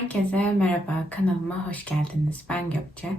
Herkese merhaba, kanalıma hoş geldiniz. Ben Gökçe.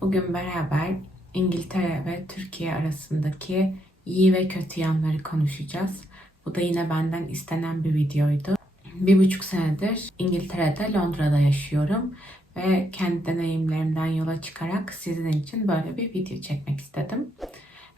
Bugün beraber İngiltere ve Türkiye arasındaki iyi ve kötü yanları konuşacağız. Bu da yine benden istenen bir videoydu. Bir buçuk senedir İngiltere'de, Londra'da yaşıyorum. Ve kendi deneyimlerimden yola çıkarak sizin için böyle bir video çekmek istedim.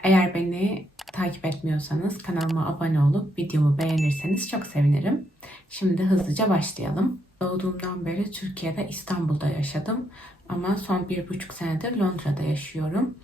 Eğer beni takip etmiyorsanız kanalıma abone olup videomu beğenirseniz çok sevinirim. Şimdi hızlıca başlayalım. Doğduğumdan beri Türkiye'de İstanbul'da yaşadım. Ama son bir buçuk senedir Londra'da yaşıyorum.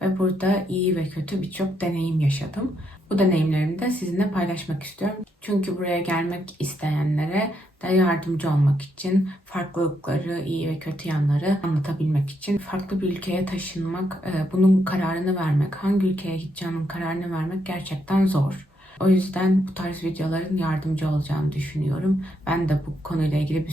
Ve burada iyi ve kötü birçok deneyim yaşadım. Bu deneyimlerimi de sizinle paylaşmak istiyorum. Çünkü buraya gelmek isteyenlere de yardımcı olmak için, farklılıkları, iyi ve kötü yanları anlatabilmek için, farklı bir ülkeye taşınmak, e, bunun kararını vermek, hangi ülkeye gideceğinin kararını vermek gerçekten zor. O yüzden bu tarz videoların yardımcı olacağını düşünüyorum. Ben de bu konuyla ilgili bir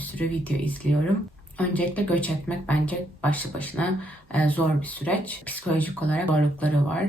sürü video izliyorum. Öncelikle göç etmek bence başlı başına e, zor bir süreç. Psikolojik olarak zorlukları var.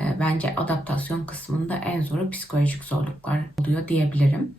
E, Bence adaptasyon kısmında en zoru psikolojik zorluklar oluyor diyebilirim.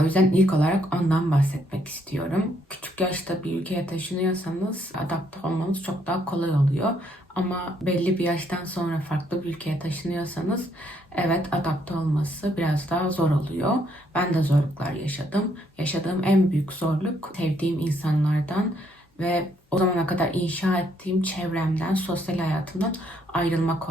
O yüzden ilk olarak ondan bahsetmek istiyorum. Küçük yaşta bir ülkeye taşınıyorsanız adapte olmanız çok daha kolay oluyor. Ama belli bir yaştan sonra farklı bir ülkeye taşınıyorsanız evet adapte olması biraz daha zor oluyor. Ben de zorluklar yaşadım. Yaşadığım en büyük zorluk sevdiğim insanlardan ve o zamana kadar inşa ettiğim çevremden, sosyal hayatımdan ayrılmak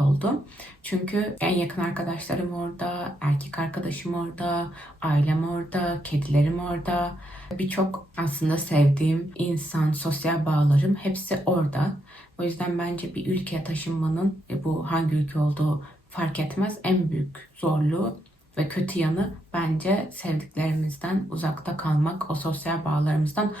oldu. Çünkü en yakın arkadaşlarım orada, erkek arkadaşım orada, ailem orada, kedilerim orada. Birçok aslında sevdiğim insan, sosyal bağlarım hepsi orada. O yüzden bence bir ülkeye taşınmanın e, bu hangi ülke olduğu fark etmez en büyük zorluğu ve kötü yanı bence sevdiklerimizden uzakta kalmak, o sosyal bağlarımızdan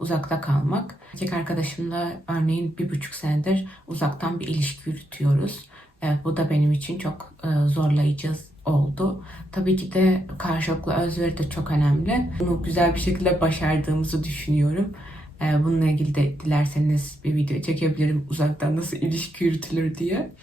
uzakta kalmak. Erkek arkadaşımla örneğin bir buçuk senedir uzaktan bir ilişki yürütüyoruz. E, bu da benim için çok e, zorlayıcı oldu. Tabii ki de karşılıklı özveri de çok önemli. Bunu güzel bir şekilde başardığımızı düşünüyorum. E, bununla ilgili de dilerseniz bir video çekebilirim uzaktan nasıl ilişki yürütülür diye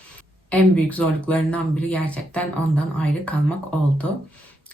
en büyük zorluklarından biri gerçekten ondan ayrı kalmak oldu.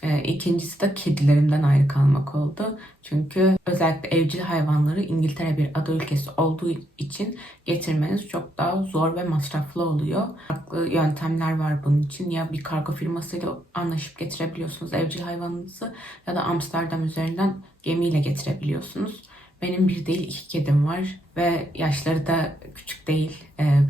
Ee, ikincisi de kedilerimden ayrı kalmak oldu. Çünkü özellikle evcil hayvanları İngiltere bir ada ülkesi olduğu için getirmeniz çok daha zor ve masraflı oluyor. Farklı yöntemler var bunun için. Ya bir kargo firmasıyla anlaşıp getirebiliyorsunuz evcil hayvanınızı ya da Amsterdam üzerinden gemiyle getirebiliyorsunuz. Benim bir değil iki kedim var ve yaşları da küçük değil, e,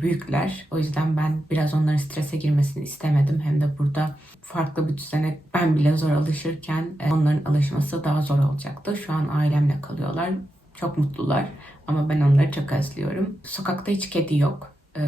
büyükler. O yüzden ben biraz onların strese girmesini istemedim. Hem de burada farklı bir düzene ben bile zor alışırken e, onların alışması daha zor olacaktı. Şu an ailemle kalıyorlar. Çok mutlular ama ben onları çok özlüyorum. Sokakta hiç kedi yok. E,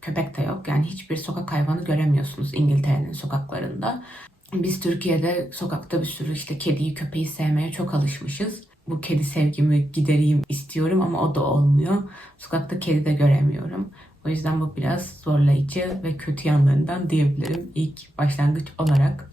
köpek de yok. Yani hiçbir sokak hayvanı göremiyorsunuz İngiltere'nin sokaklarında. Biz Türkiye'de sokakta bir sürü işte kediyi, köpeği sevmeye çok alışmışız bu kedi sevgimi gidereyim istiyorum ama o da olmuyor. Sokakta kedi de göremiyorum. O yüzden bu biraz zorlayıcı ve kötü yanlarından diyebilirim ilk başlangıç olarak.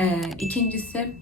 Ee, ikincisi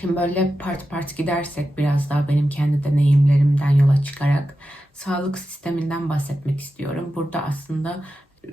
şimdi böyle part part gidersek biraz daha benim kendi deneyimlerimden yola çıkarak sağlık sisteminden bahsetmek istiyorum. Burada aslında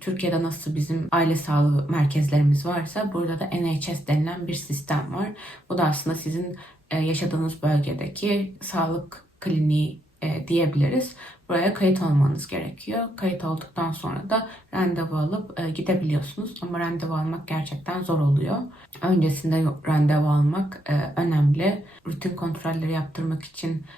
Türkiye'de nasıl bizim aile sağlığı merkezlerimiz varsa burada da NHS denilen bir sistem var. Bu da aslında sizin yaşadığınız bölgedeki sağlık kliniği e, diyebiliriz. Buraya kayıt olmanız gerekiyor. Kayıt olduktan sonra da randevu alıp e, gidebiliyorsunuz. Ama randevu almak gerçekten zor oluyor. Öncesinde randevu almak önemli. Rutin kontrolleri yaptırmak için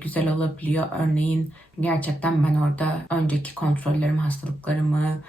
güzel olabiliyor. Örneğin gerçekten ben orada önceki kontrollerimi, hastalıklarımı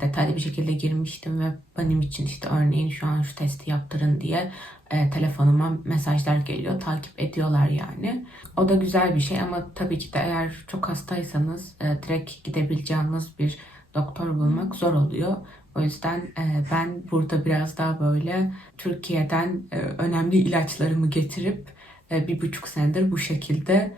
detaylı bir şekilde girmiştim ve benim için işte örneğin şu an şu testi yaptırın diye e, telefonuma mesajlar geliyor. Takip ediyorlar yani. O da güzel bir şey ama tabii ki de eğer çok hastaysanız e, direkt gidebileceğiniz bir doktor bulmak zor oluyor. O yüzden e, ben burada biraz daha böyle Türkiye'den e, önemli ilaçlarımı getirip e, bir buçuk senedir bu şekilde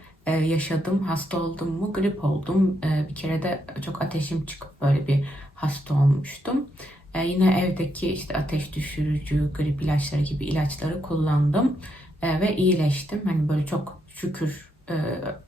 e, yaşadım. Hasta oldum mu? Grip oldum. E, bir kere de çok ateşim çıkıp böyle bir hasta olmuştum. E, yine evdeki işte ateş düşürücü, grip ilaçları gibi ilaçları kullandım e, ve iyileştim. Hani böyle çok şükür e,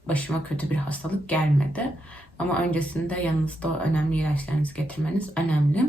başıma kötü bir hastalık gelmedi. Ama öncesinde yanınızda önemli ilaçlarınızı getirmeniz önemli.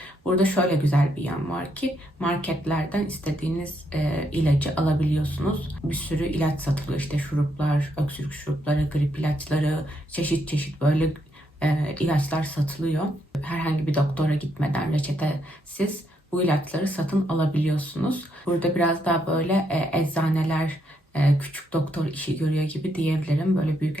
Burada şöyle güzel bir yan var ki marketlerden istediğiniz e, ilacı alabiliyorsunuz. Bir sürü ilaç satılıyor işte şuruplar, öksürük şurupları, grip ilaçları, çeşit çeşit böyle e, ilaçlar satılıyor. Herhangi bir doktora gitmeden reçetesiz bu ilaçları satın alabiliyorsunuz. Burada biraz daha böyle e, eczaneler e, küçük doktor işi görüyor gibi diyebilirim. Böyle büyük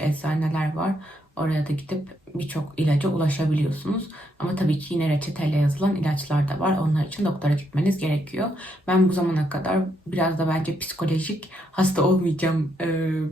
eczaneler var. Oraya da gidip birçok ilaca ulaşabiliyorsunuz. Ama tabii ki yine reçeteyle yazılan ilaçlar da var. Onlar için doktora gitmeniz gerekiyor. Ben bu zamana kadar biraz da bence psikolojik hasta olmayacağım, e,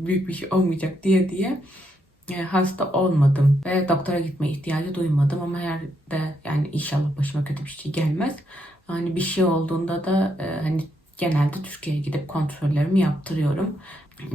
büyük bir şey olmayacak diye diye hasta olmadım ve doktora gitmeye ihtiyacı duymadım ama eğer de yani inşallah başıma kötü bir şey gelmez. Hani bir şey olduğunda da e, hani genelde Türkiye'ye gidip kontrollerimi yaptırıyorum.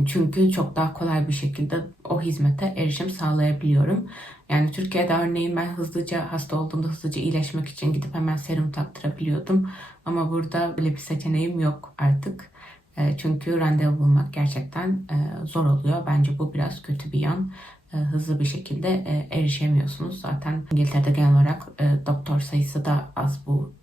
Çünkü çok daha kolay bir şekilde o hizmete erişim sağlayabiliyorum. Yani Türkiye'de örneğin ben hızlıca hasta olduğumda hızlıca iyileşmek için gidip hemen serum taktırabiliyordum. Ama burada böyle bir seçeneğim yok artık. E, çünkü randevu bulmak gerçekten e, zor oluyor. Bence bu biraz kötü bir yan. E, hızlı bir şekilde erişemiyorsunuz. Zaten İngiltere'de genel olarak doktor sayısı da az bu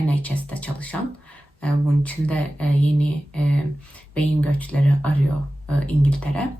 NHS'te çalışan. Bunun için de yeni beyin göçleri arıyor İngiltere.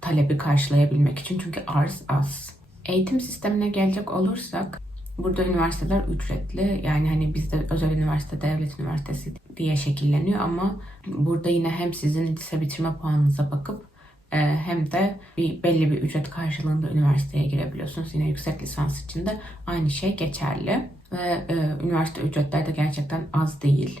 Talebi karşılayabilmek için çünkü arz az. Eğitim sistemine gelecek olursak Burada üniversiteler ücretli. Yani hani bizde özel üniversite, devlet üniversitesi diye şekilleniyor ama burada yine hem sizin lise bitirme puanınıza bakıp e, hem de bir belli bir ücret karşılığında üniversiteye girebiliyorsunuz. Yine yüksek lisans için de aynı şey geçerli. Ve e, üniversite ücretleri de gerçekten az değil.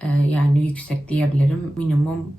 E, yani yüksek diyebilirim. Minimum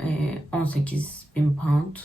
18 bin pound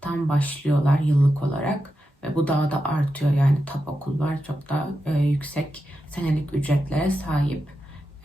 tam başlıyorlar yıllık olarak. Ve bu daha da artıyor yani top okullar çok daha e, yüksek senelik ücretlere sahip.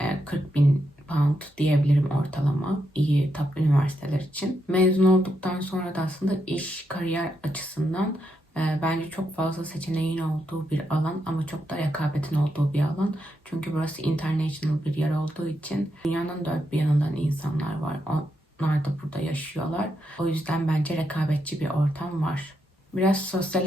E, 40 bin pound diyebilirim ortalama iyi top üniversiteler için. Mezun olduktan sonra da aslında iş, kariyer açısından e, bence çok fazla seçeneğin olduğu bir alan ama çok da rekabetin olduğu bir alan. Çünkü burası international bir yer olduğu için dünyanın dört bir yanından insanlar var. Onlar da burada yaşıyorlar. O yüzden bence rekabetçi bir ortam var. Biraz sosyal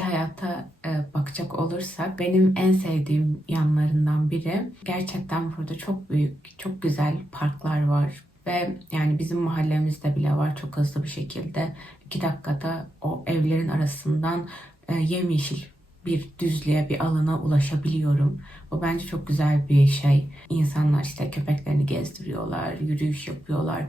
hayata e, bakacak olursak benim en sevdiğim yanlarından biri gerçekten burada çok büyük, çok güzel parklar var. Ve yani bizim mahallemizde bile var çok hızlı bir şekilde. iki dakikada o evlerin arasından e, yemyeşil bir düzlüğe, bir alana ulaşabiliyorum. Bu bence çok güzel bir şey. İnsanlar işte köpeklerini gezdiriyorlar, yürüyüş yapıyorlar.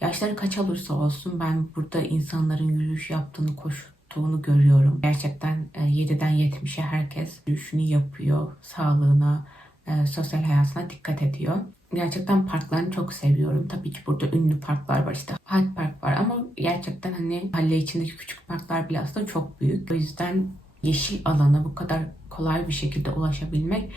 Yaşları kaç olursa olsun ben burada insanların yürüyüş yaptığını, koşu tuttuğunu görüyorum. Gerçekten 7'den e, 70'e herkes yürüyüşünü yapıyor. Sağlığına, e, sosyal hayatına dikkat ediyor. Gerçekten parklarını çok seviyorum. Tabii ki burada ünlü parklar var işte. Hyde Park var ama gerçekten hani mahalle içindeki küçük parklar bile aslında çok büyük. O yüzden yeşil alana bu kadar kolay bir şekilde ulaşabilmek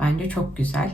bence çok güzel.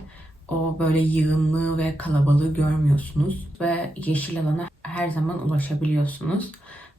O böyle yığınlığı ve kalabalığı görmüyorsunuz ve yeşil alana her zaman ulaşabiliyorsunuz.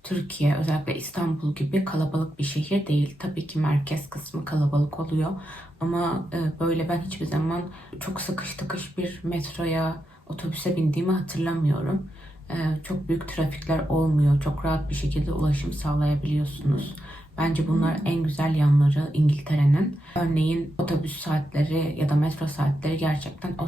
Türkiye özellikle İstanbul gibi kalabalık bir şehir değil. Tabii ki merkez kısmı kalabalık oluyor ama e, böyle ben hiçbir zaman çok sıkış tıkış bir metroya, otobüse bindiğimi hatırlamıyorum. E, çok büyük trafikler olmuyor. Çok rahat bir şekilde ulaşım sağlayabiliyorsunuz. Bence bunlar en güzel yanları İngiltere'nin. Örneğin otobüs saatleri ya da metro saatleri gerçekten o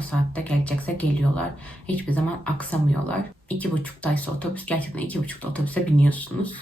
saatte gelecekse geliyorlar. Hiçbir zaman aksamıyorlar. İki buçuktaysa otobüs gerçekten iki buçukta otobüse biniyorsunuz.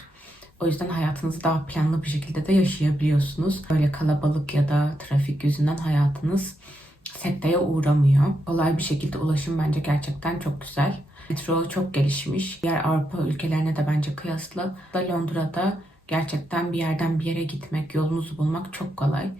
O yüzden hayatınızı daha planlı bir şekilde de yaşayabiliyorsunuz. Böyle kalabalık ya da trafik yüzünden hayatınız sekteye uğramıyor. Kolay bir şekilde ulaşım bence gerçekten çok güzel. Metro çok gelişmiş. Diğer Avrupa ülkelerine de bence kıyasla da Londra'da gerçekten bir yerden bir yere gitmek, yolunuzu bulmak çok kolay.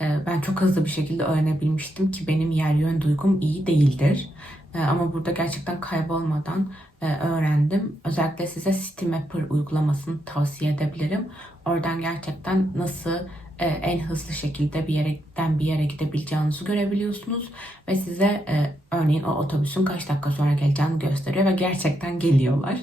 Ee, ben çok hızlı bir şekilde öğrenebilmiştim ki benim yer yön duygum iyi değildir. Ee, ama burada gerçekten kaybolmadan e, öğrendim. Özellikle size City Mapper uygulamasını tavsiye edebilirim. Oradan gerçekten nasıl e, en hızlı şekilde bir yerden bir yere gidebileceğinizi görebiliyorsunuz ve size e, örneğin o otobüsün kaç dakika sonra geleceğini gösteriyor ve gerçekten geliyorlar.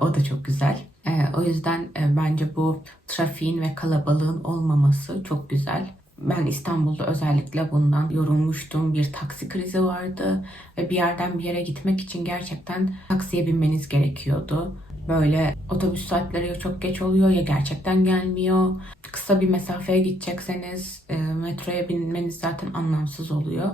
O da çok güzel. O yüzden bence bu trafiğin ve kalabalığın olmaması çok güzel. Ben İstanbul'da özellikle bundan yorulmuştum. Bir taksi krizi vardı ve bir yerden bir yere gitmek için gerçekten taksiye binmeniz gerekiyordu. böyle otobüs saatleri ya çok geç oluyor ya gerçekten gelmiyor. Kısa bir mesafeye gidecekseniz e, metroya binmeniz zaten anlamsız oluyor.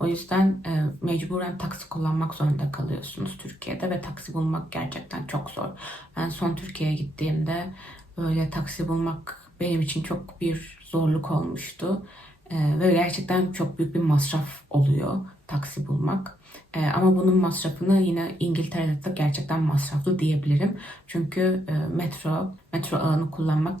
O yüzden e, mecburen taksi kullanmak zorunda kalıyorsunuz Türkiye'de ve taksi bulmak gerçekten çok zor. Ben son Türkiye'ye gittiğimde böyle taksi bulmak benim için çok bir zorluk olmuştu. E, ve gerçekten çok büyük bir masraf oluyor taksi bulmak. E, ama bunun masrafını yine İngiltere'de de gerçekten masraflı diyebilirim. Çünkü e, metro, metro ağını kullanmak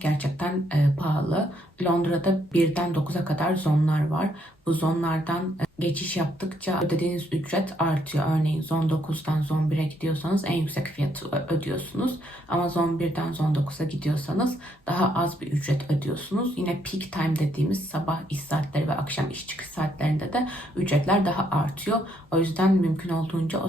gerçekten e, pahalı. Londra'da 1'den 9'a kadar zonlar var. Bu zonlardan e, geçiş yaptıkça ödediğiniz ücret artıyor. Örneğin zon 9'dan zon 1'e gidiyorsanız en yüksek fiyatı ödüyorsunuz. Ama zon 1'den zon 9'a gidiyorsanız daha az bir ücret ödüyorsunuz. Yine peak time dediğimiz sabah iş saatleri ve akşam iş çıkış saatlerinde de ücretler daha artıyor. O yüzden mümkün olduğunca o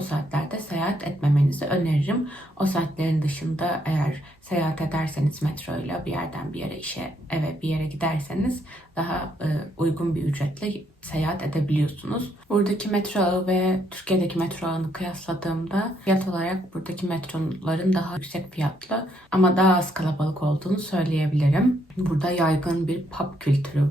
saatlerde seyahat etmemenizi öneririm. O saatlerin dışında eğer seyahat ederseniz metroyla bir yerden bir yere işe eve bir yere giderseniz daha e, uygun bir ücretle seyahat edebiliyorsunuz. Buradaki metro ağı ve Türkiye'deki metro ağını kıyasladığımda fiyat olarak buradaki metroların daha yüksek fiyatlı ama daha az kalabalık olduğunu söyleyebilirim. Burada yaygın bir pub kültürü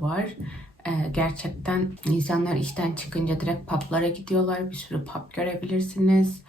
var. Ee, gerçekten insanlar işten çıkınca direkt publara gidiyorlar. Bir sürü pub görebilirsiniz.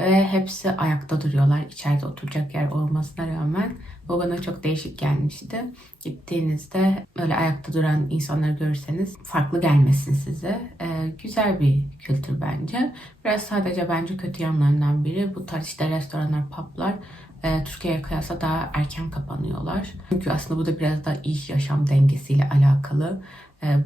Ve hepsi ayakta duruyorlar. İçeride oturacak yer olmasına rağmen. Bu bana çok değişik gelmişti. Gittiğinizde böyle ayakta duran insanları görürseniz farklı gelmesin size. Ee, güzel bir kültür bence. Biraz sadece bence kötü yanlarından biri. Bu tarz işte restoranlar, publar e, Türkiye'ye kıyasla daha erken kapanıyorlar. Çünkü aslında bu da biraz da iş yaşam dengesiyle alakalı. E,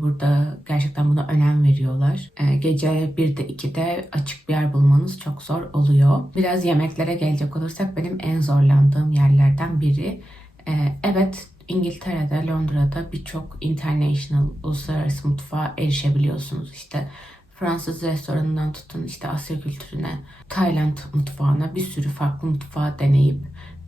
Burada gerçekten buna önem veriyorlar. E, Gece 1'de 2'de açık bir yer bulmanız çok zor oluyor. Biraz yemeklere gelecek olursak benim en zorlandığım yerlerden biri. E, Evet İngiltere'de, Londra'da birçok international, uluslararası mutfağa erişebiliyorsunuz. İşte Fransız restoranından tutun işte Asya kültürüne, Tayland mutfağına bir sürü farklı mutfağı deneyip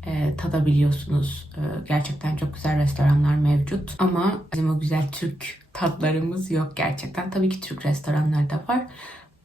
e, tadabiliyorsunuz. E, gerçekten çok güzel restoranlar mevcut. Ama bizim o güzel Türk tatlarımız yok gerçekten. Tabii ki Türk restoranları da var.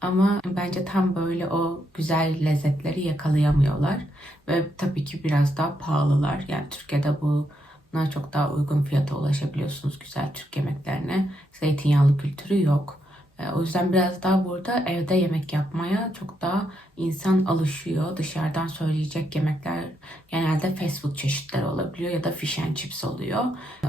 Ama bence tam böyle o güzel lezzetleri yakalayamıyorlar. Ve tabii ki biraz daha pahalılar. Yani Türkiye'de buna çok daha uygun fiyata ulaşabiliyorsunuz güzel Türk yemeklerine. Zeytinyağlı kültürü yok. E, O yüzden biraz daha burada evde yemek yapmaya çok daha insan alışıyor. Dışarıdan söyleyecek yemekler genelde fast food çeşitleri olabiliyor ya da fish and chips oluyor. E,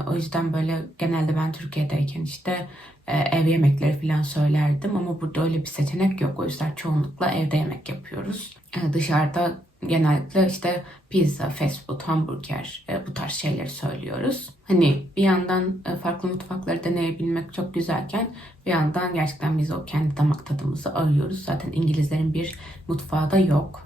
O yüzden böyle genelde ben Türkiye'deyken işte e, ev yemekleri falan söylerdim ama burada öyle bir seçenek yok. O yüzden çoğunlukla evde yemek yapıyoruz. E, Dışarıda genellikle işte pizza, fast food, hamburger e, bu tarz şeyleri söylüyoruz. Hani bir yandan e, farklı mutfakları deneyebilmek çok güzelken bir yandan gerçekten biz o kendi damak tadımızı arıyoruz. Zaten İngilizlerin bir mutfağı da yok.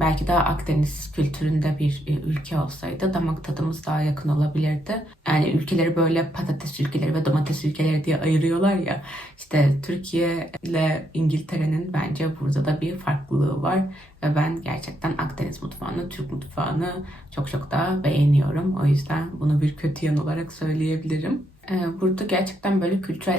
Belki daha Akdeniz kültüründe bir e, ülke olsaydı damak tadımız daha yakın olabilirdi. Yani ülkeleri böyle patates ülkeleri ve domates ülkeleri diye ayırıyorlar ya. İşte Türkiye ile İngiltere'nin bence burada da bir farklılığı var. Ve ben gerçekten Akdeniz mutfağını, Türk mutfağını çok çok daha beğeniyorum. O yüzden bunu bir kötü yan olarak söyleyebilirim. Ee, Burada gerçekten böyle kültürel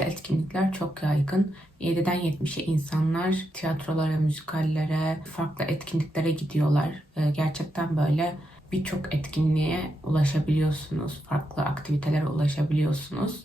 etkinlikler çok yaygın. 7'den 70'e insanlar tiyatrolara, müzikallere, farklı etkinliklere gidiyorlar. Ee, Gerçekten böyle birçok etkinliğe ulaşabiliyorsunuz. Farklı aktivitelere ulaşabiliyorsunuz.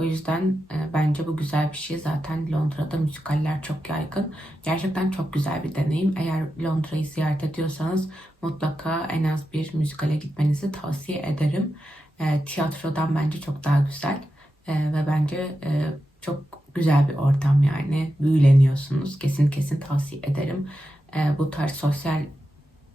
O yüzden e, bence bu güzel bir şey. Zaten Londra'da müzikaller çok yaygın. Gerçekten çok güzel bir deneyim. Eğer Londra'yı ziyaret ediyorsanız mutlaka en az bir müzikale gitmenizi tavsiye ederim. E, tiyatrodan bence çok daha güzel. E, ve bence e, çok güzel bir ortam yani. Büyüleniyorsunuz. Kesin kesin tavsiye ederim. E, bu tarz sosyal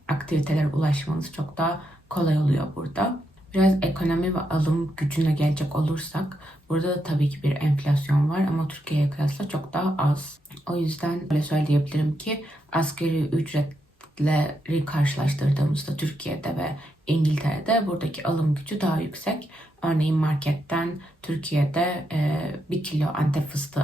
aktivitelere ulaşmanız çok daha kolay oluyor burada. Biraz ekonomi ve alım gücüne gelecek olursak burada da tabii ki bir enflasyon var ama Türkiye'ye kıyasla çok daha az. O yüzden böyle söyleyebilirim ki asgari ücretleri karşılaştırdığımızda Türkiye'de ve İngiltere'de buradaki alım gücü daha yüksek. Örneğin marketten Türkiye'de e, 1 kilo Antep fıstığı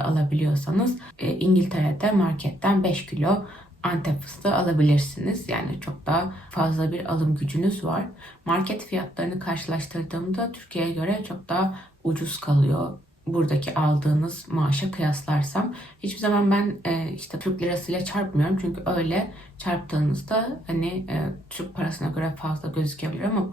alabiliyorsanız e, İngiltere'de marketten 5 kilo Antep fıstığı alabilirsiniz. Yani çok daha fazla bir alım gücünüz var. Market fiyatlarını karşılaştırdığımda Türkiye'ye göre çok daha ucuz kalıyor. buradaki aldığınız maaşa kıyaslarsam hiçbir zaman ben e, işte Türk lirasıyla çarpmıyorum çünkü öyle çarptığınızda hani e, Türk parasına göre fazla gözükebilir ama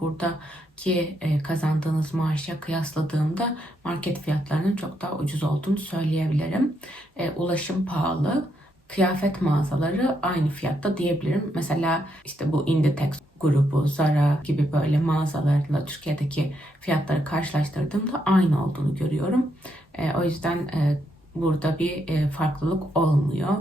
buradaki e, kazandığınız maaşa kıyasladığımda market fiyatlarının çok daha ucuz olduğunu söyleyebilirim. E, ulaşım pahalı. Kıyafet mağazaları aynı fiyatta diyebilirim. Mesela işte bu Inditex grubu, Zara gibi böyle mağazalarla Türkiye'deki fiyatları karşılaştırdığımda aynı olduğunu görüyorum. E, o yüzden e, burada bir e, farklılık olmuyor.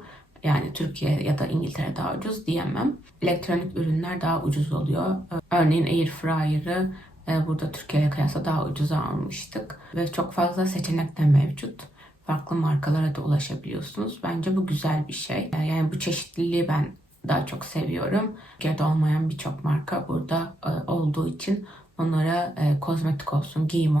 Yani Türkiye ya da İngiltere daha ucuz diyemem. Elektronik ürünler daha ucuz oluyor. Örneğin Air Fryer'ı e, burada Türkiye'ye kıyasla daha ucuza almıştık. Ve çok fazla seçenek de mevcut. Farklı markalara da ulaşabiliyorsunuz. Bence bu güzel bir şey. E, yani bu çeşitliliği ben daha çok seviyorum. Türkiye'de olmayan birçok marka burada e, olduğu için onlara e, kozmetik olsun, giyim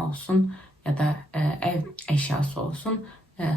olsun ya da e, ev eşyası olsun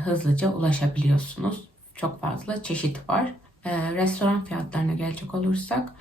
hızlıca ulaşabiliyorsunuz. Çok fazla çeşit var. Restoran fiyatlarına gelecek olursak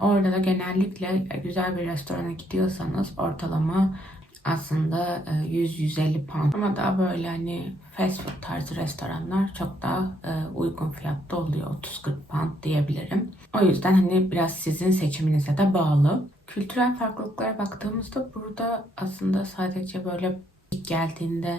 orada da genellikle güzel bir restorana gidiyorsanız ortalama aslında 100-150 e, pound ama daha böyle hani fast food tarzı restoranlar çok daha e, uygun fiyatta oluyor 30-40 pound diyebilirim. O yüzden hani biraz sizin seçiminize de bağlı. Kültürel farklılıklara baktığımızda burada aslında sadece böyle ilk geldiğinde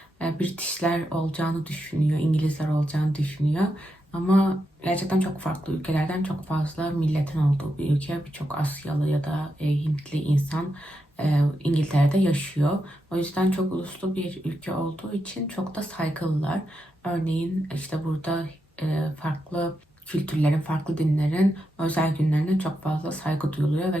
e, Britishler olacağını düşünüyor, İngilizler olacağını düşünüyor. Ama gerçekten çok farklı ülkelerden çok fazla milletin olduğu bir ülke. Birçok Asyalı ya da Hintli insan e, İngiltere'de yaşıyor. O yüzden çok uluslu bir ülke olduğu için çok da saygılılar. Örneğin işte burada e, farklı kültürlerin, farklı dinlerin özel günlerine çok fazla saygı duyuluyor ve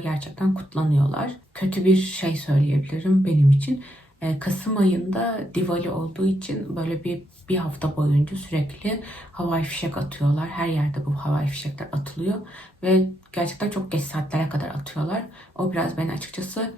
gerçekten kutlanıyorlar. Kötü bir şey söyleyebilirim benim için. E, Kasım ayında Diwali olduğu için böyle bir bir hafta boyunca sürekli havai fişek atıyorlar. Her yerde bu havai fişekler atılıyor ve gerçekten çok geç saatlere kadar atıyorlar. O biraz beni açıkçası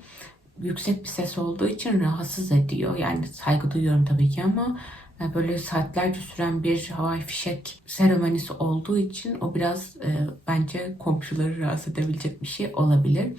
yüksek bir ses olduğu için rahatsız ediyor. Yani saygı duyuyorum tabii ki ama e, böyle saatlerce süren bir havai fişek seremonisi olduğu için o biraz e, bence komşuları rahatsız edebilecek bir şey olabilir.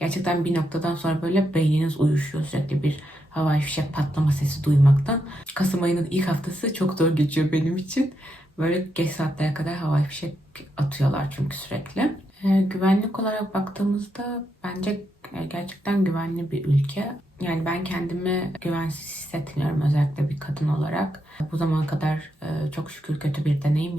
Gerçekten bir noktadan sonra böyle beyniniz uyuşuyor sürekli bir havai fişek patlama sesi duymaktan. Kasım ayının ilk haftası çok zor geçiyor benim için. Böyle geç saatlere kadar havai fişek atıyorlar çünkü sürekli. E, güvenlik olarak baktığımızda bence gerçekten güvenli bir ülke. Yani ben kendimi güvensiz hissetmiyorum özellikle bir kadın olarak. Bu zamana kadar e, çok şükür kötü bir deneyim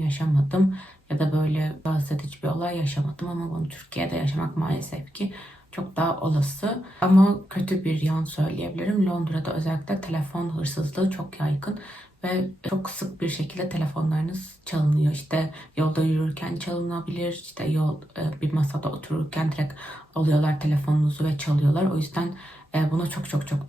yaşamadım ya da böyle rahatsız edici bir olay yaşamadım ama bunu Türkiye'de yaşamak maalesef ki çok daha olası. Ama kötü bir yan söyleyebilirim. Londra'da özellikle telefon hırsızlığı çok yaygın ve çok sık bir şekilde telefonlarınız çalınıyor. İşte yolda yürürken çalınabilir, işte yol e, bir masada otururken direkt alıyorlar telefonunuzu ve çalıyorlar. O yüzden e, buna çok çok çok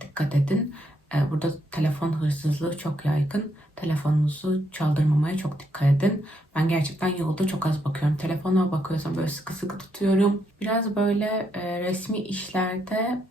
dikkat edin. E, burada telefon hırsızlığı çok yaygın. Telefonunuzu çaldırmamaya çok dikkat edin. Ben gerçekten yolda çok az bakıyorum. Telefona bakıyorsam böyle sıkı sıkı tutuyorum. Biraz böyle resmi işlerde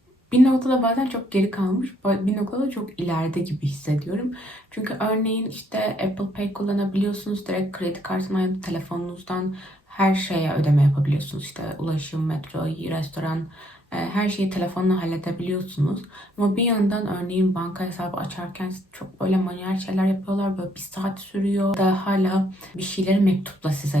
bir noktada bazen çok geri kalmış, bir noktada çok ileride gibi hissediyorum. Çünkü örneğin işte Apple Pay kullanabiliyorsunuz. Direkt kredi kartına ya da telefonunuzdan her şeye ödeme yapabiliyorsunuz. İşte ulaşım, metro, restoran, e, her şeyi telefonla halledebiliyorsunuz. Ama bir yandan örneğin banka hesabı açarken çok böyle manuel şeyler yapıyorlar. Böyle bir saat sürüyor. Da hala bir şeyleri mektupla size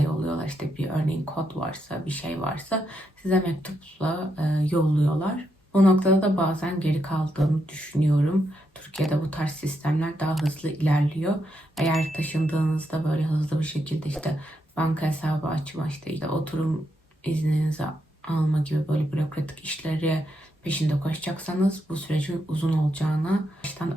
yolluyorlar. İşte bir örneğin kod varsa, bir şey varsa size mektupla e, yolluyorlar. O noktada da bazen geri kaldığımı düşünüyorum. Türkiye'de bu tarz sistemler daha hızlı ilerliyor. Eğer taşındığınızda böyle hızlı bir şekilde işte banka hesabı açma, işte, işte oturum izninizi alma gibi böyle bürokratik işleri peşinde koşacaksanız bu sürecin uzun olacağını baştan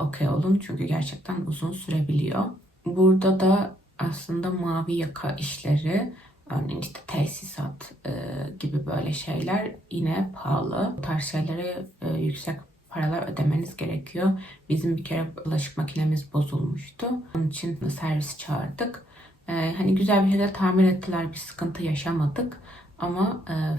okey olun. Çünkü gerçekten uzun sürebiliyor. Burada da aslında mavi yaka işleri Örneğin işte tesisat e, gibi böyle şeyler yine pahalı. Bu tarz şeylere e, yüksek paralar ödemeniz gerekiyor. Bizim bir kere bulaşık makinemiz bozulmuştu. Onun için servis çağırdık. E, hani güzel bir şekilde tamir ettiler. Bir sıkıntı yaşamadık. Ama e,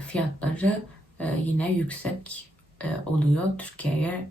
fiyatları e, yine yüksek e, oluyor Türkiye'ye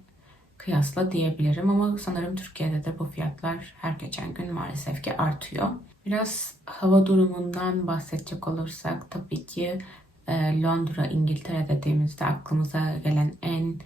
kıyasla diyebilirim. Ama sanırım Türkiye'de de bu fiyatlar her geçen gün maalesef ki artıyor. Biraz hava durumundan bahsedecek olursak tabii ki e, Londra, İngiltere dediğimizde aklımıza gelen en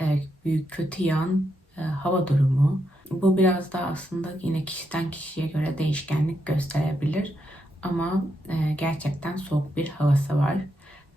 e, büyük kötü yan e, hava durumu. Bu biraz daha aslında yine kişiden kişiye göre değişkenlik gösterebilir. Ama gerçekten soğuk bir havası var.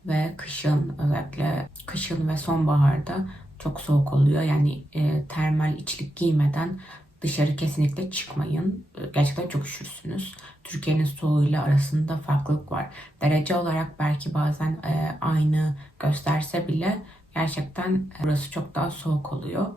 Ve kışın özellikle kışın ve sonbaharda çok soğuk oluyor. Yani termal içlik giymeden dışarı kesinlikle çıkmayın. E, Gerçekten çok üşürsünüz. Türkiye'nin soğuğuyla arasında farklılık var. Derece olarak belki bazen e, aynı gösterse bile gerçekten burası çok daha soğuk oluyor.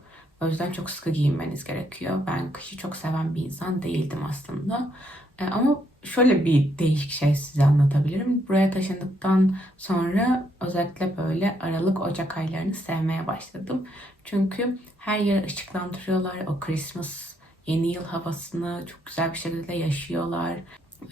O yüzden çok sıkı giyinmeniz gerekiyor. Ben kışı çok seven bir insan değildim aslında. E, ama şöyle bir değişik şey size anlatabilirim. Buraya taşındıktan sonra özellikle böyle Aralık Ocak aylarını sevmeye başladım. Çünkü her yeri ışıklandırıyorlar. O Christmas yeni yıl havasını çok güzel bir şekilde yaşıyorlar.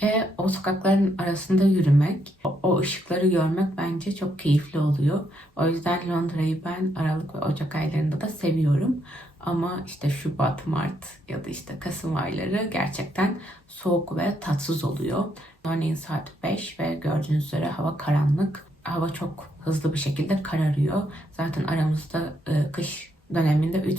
Ve o sokakların arasında yürümek, o, ışıkları görmek bence çok keyifli oluyor. O yüzden Londra'yı ben Aralık ve Ocak aylarında da seviyorum. Ama işte Şubat, Mart ya da işte Kasım ayları gerçekten soğuk ve tatsız oluyor. Örneğin saat 5 ve gördüğünüz üzere hava karanlık. Hava çok hızlı bir şekilde kararıyor. Zaten aramızda e, kış döneminde 3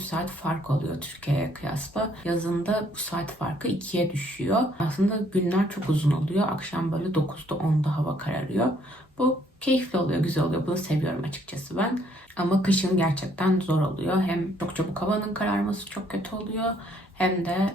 saat fark oluyor Türkiye'ye kıyasla. Yazında bu saat farkı 2'ye düşüyor. Aslında günler çok uzun oluyor. Akşam böyle 9'da 10'da hava kararıyor. Bu keyifli oluyor, güzel oluyor. Bunu seviyorum açıkçası ben. Ama kışın gerçekten zor oluyor. Hem çok çabuk havanın kararması çok kötü oluyor. Hem de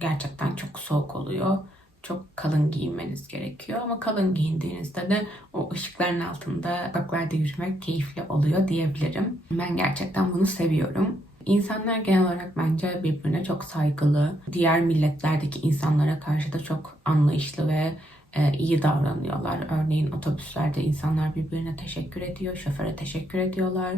gerçekten çok soğuk oluyor. Çok kalın giyinmeniz gerekiyor. Ama kalın giyindiğinizde de o ışıkların altında sokaklarda yürümek keyifli oluyor diyebilirim. Ben gerçekten bunu seviyorum. İnsanlar genel olarak bence birbirine çok saygılı. Diğer milletlerdeki insanlara karşı da çok anlayışlı ve e, iyi davranıyorlar. Örneğin otobüslerde insanlar birbirine teşekkür ediyor, şoföre teşekkür ediyorlar.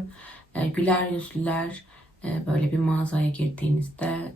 E, güler yüzlüler. E, böyle bir mağazaya girdiğinizde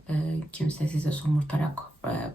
kimse size somurtarak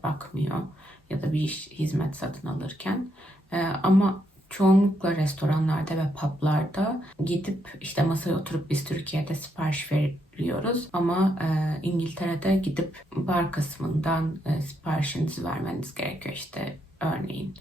bakmıyor ya da bir iş, hizmet satın alırken. E, ama çoğunlukla restoranlarda ve publarda gidip işte masaya oturup biz Türkiye'de sipariş veriyoruz ama e, İngiltere'de gidip bar kısmından e, siparişinizi vermeniz gerekiyor işte örneğin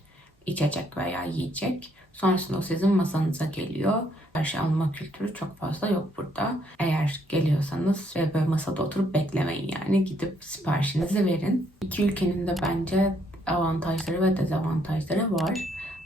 içecek veya yiyecek. Sonrasında o sizin masanıza geliyor. Sipariş alma kültürü çok fazla yok burada. Eğer geliyorsanız ve böyle masada oturup beklemeyin yani. Gidip siparişinizi verin. İki ülkenin de bence avantajları ve dezavantajları var.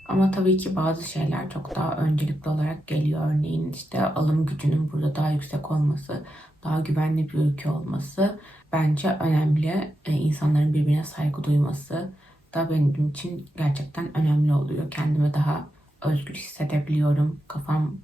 Ama tabii ki bazı şeyler çok daha öncelikli olarak geliyor. Örneğin işte alım gücünün burada daha yüksek olması, daha güvenli bir ülke olması bence önemli. Ee, insanların birbirine saygı duyması da benim için gerçekten önemli oluyor. Kendimi daha özgür hissedebiliyorum. Kafam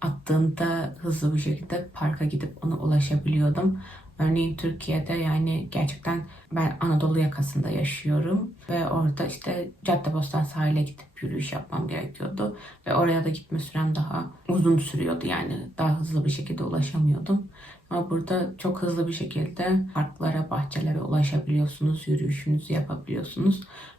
attığında hızlı bir şekilde parka gidip ona ulaşabiliyordum. Örneğin Türkiye'de yani gerçekten ben Anadolu yakasında yaşıyorum ve orada işte Caddebostan sahile gidip yürüyüş yapmam gerekiyordu ve oraya da gitme sürem daha uzun sürüyordu yani daha hızlı bir şekilde ulaşamıyordum. Ama burada çok hızlı bir şekilde parklara, bahçelere ulaşabiliyorsunuz, yürüyüşünüzü yapabiliyorsunuz.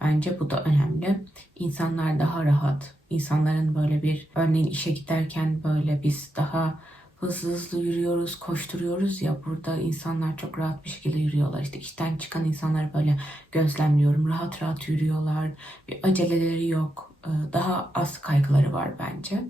Bence bu da önemli. İnsanlar daha rahat. İnsanların böyle bir örneğin işe giderken böyle biz daha hızlı hızlı yürüyoruz, koşturuyoruz ya burada insanlar çok rahat bir şekilde yürüyorlar. İşte işten çıkan insanları böyle gözlemliyorum. Rahat rahat yürüyorlar. Bir aceleleri yok. Ee, Daha az kaygıları var bence.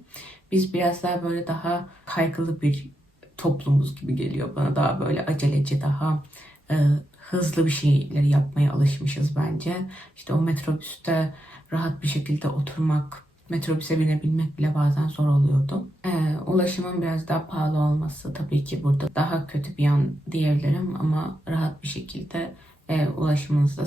Biz biraz daha böyle daha kaygılı bir toplumuz gibi geliyor bana. Daha böyle aceleci, daha e, hızlı bir şeyleri yapmaya alışmışız bence. İşte o metrobüste rahat bir şekilde oturmak, metrobüse binebilmek bile bazen zor oluyordu. Ee, ulaşımın biraz daha pahalı olması tabii ki burada daha kötü bir yan diyebilirim ama rahat bir şekilde e, ulaşımınızı da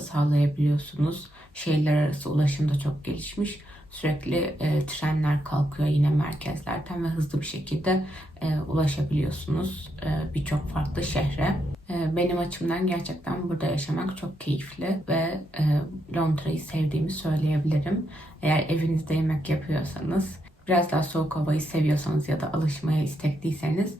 sağlayabiliyorsunuz. Şehirler arası ulaşım da çok gelişmiş. Sürekli e, trenler kalkıyor yine merkezlerden ve hızlı bir şekilde e, ulaşabiliyorsunuz e, birçok farklı şehre. E, benim açımdan gerçekten burada yaşamak çok keyifli ve e, Londra'yı sevdiğimi söyleyebilirim. Eğer evinizde yemek yapıyorsanız, biraz daha soğuk havayı seviyorsanız ya da alışmaya istekliyseniz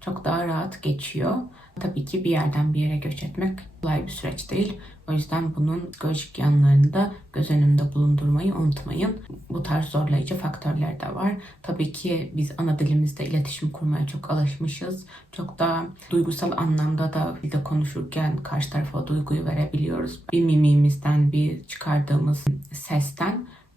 çok daha rahat geçiyor. Tabii ki bir yerden bir yere göç etmek kolay bir süreç değil. O yüzden bunun psikolojik yanlarını da göz önünde bulundurmayı unutmayın. Bu tarz zorlayıcı faktörler de var. Tabii ki biz ana dilimizde iletişim kurmaya çok alışmışız. Çok daha duygusal anlamda da bir de konuşurken karşı tarafa duyguyu verebiliyoruz. Bir mimimizden, bir çıkardığımız sesten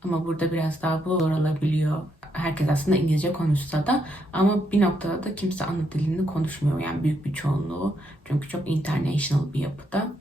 Ama burada biraz daha bu zor olabiliyor. Herkes aslında İngilizce konuşsa da ama bir noktada da kimse ana dilini konuşmuyor. Yani büyük bir çoğunluğu. Çünkü çok international bir yapıda.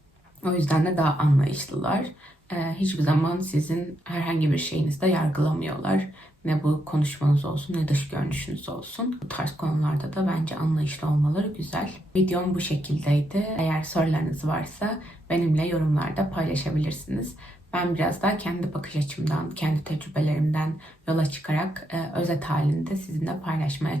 O yüzden de daha anlayışlılar. Ee, hiçbir zaman sizin herhangi bir şeyinizde yargılamıyorlar. Ne bu konuşmanız olsun ne dış görünüşünüz olsun. Bu tarz konularda da bence anlayışlı olmaları güzel. Videom bu şekildeydi. Eğer sorularınız varsa benimle yorumlarda paylaşabilirsiniz. Ben biraz daha kendi bakış açımdan, kendi tecrübelerimden yola çıkarak e, özet halinde sizinle paylaşmaya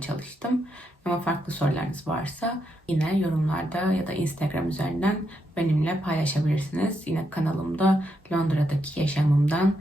çalıştım. Ama farklı sorularınız varsa yine yorumlarda ya da Instagram üzerinden benimle paylaşabilirsiniz. Yine kanalımda Londra'daki yaşamımdan,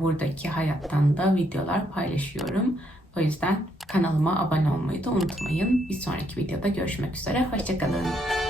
buradaki hayattan da videolar paylaşıyorum. O yüzden kanalıma abone olmayı da unutmayın. Bir sonraki videoda görüşmek üzere. Hoşçakalın.